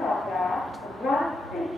dans la gare, des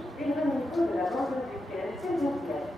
de la bande de s'il.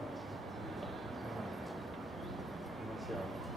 Merci. Hein.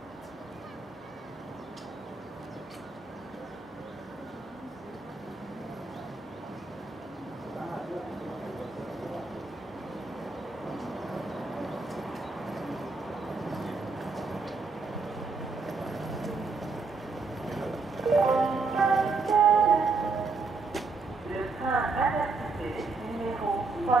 347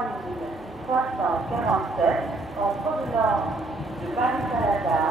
en provenance de Paris-Canada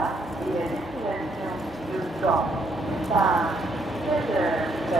et la destination de Gand par 16h30